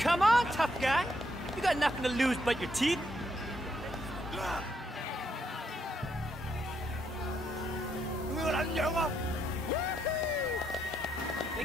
come on, tough guy. You got nothing to lose but your teeth. They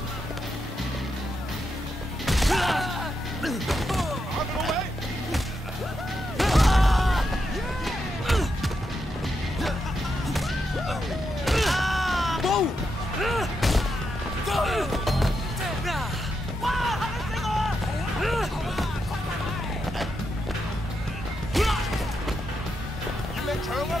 长啊，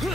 你！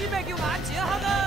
知咩叫眼字黑啊！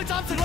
要斩断！